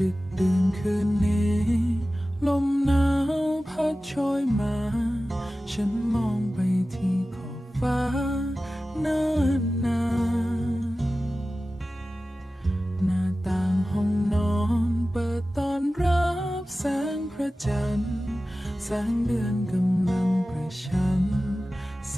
ดึกดื่นคืนนี้ ลมหนาวพัดโชยมา ฉันมองไปที่ขอบฟ้าเนิ่นนานหน้าต่างห้องนอนเปิดตอนรับแสงพระจันทร์ แสงเดือนกำลังประชัน แส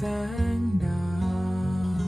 งดาว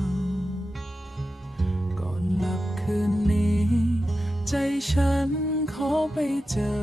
ก่อนหลับคืนนี้ ใจฉัน ขอไปเจอ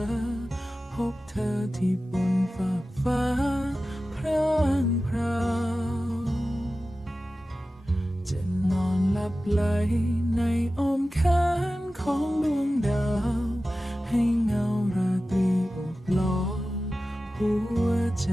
พบเธอที่บนฟ้ากฟ้าพร่างพราวจะนอนหลับไหลในอ้อมแขนของดวงดาว ให้เงาราตรีอบล้อมหัวใจ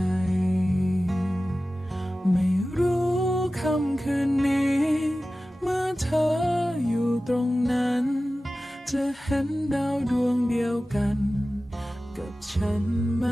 ฉันไหม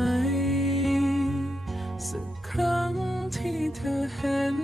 สักครั้งที่เธอเห็น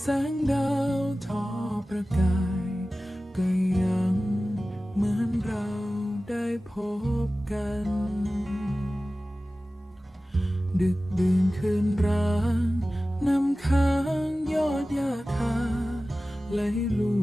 แสงดาวทอประกาย ก็ยังเหมือนเราได้พบกัน ดึกดื่นคืนร้าง น้ำค้างยอดยาคาไหลลู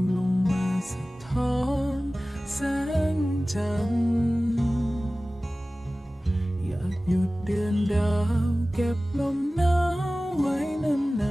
หยุดเดือนดาวเก็บลมหนาวไว้น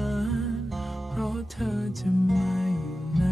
านๆเพราะเธอจะมาอยู่ใน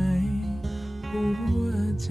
หัวใจ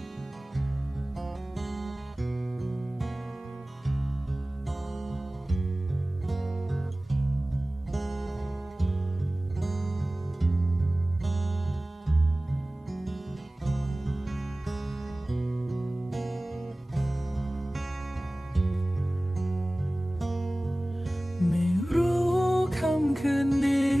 คืนนี้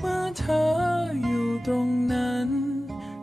เมื่อเธออยู่ตรงนั้น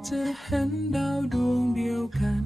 จะเห็นดาวดวงเดียวกัน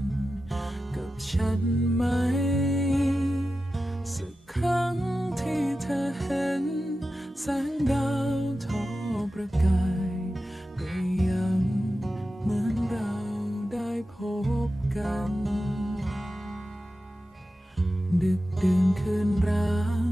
กับฉันไหม สักครั้งที่เธอเห็น แสงดาวทอประกายก็ยังเหมือนเราได้พบกัน ดึกดื่นคืนร้าง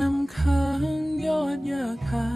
น้ำค้างยอดยาคา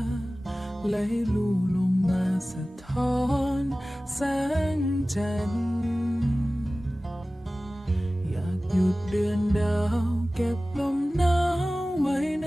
ไหลลู่ลงมาสะท้อนแสงจันทร์อยากหยุดเดือนดาวเก็บลมหนาวไว้น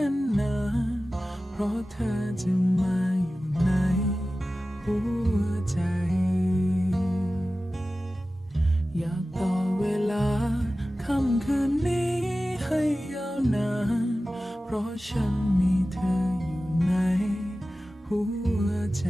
านๆเพราะเธอจะมาอยู่ในหัวใจ อยากต่อเวลาค่ำคืนนี้ ราะฉันมีเธออยู่ในหัวใจ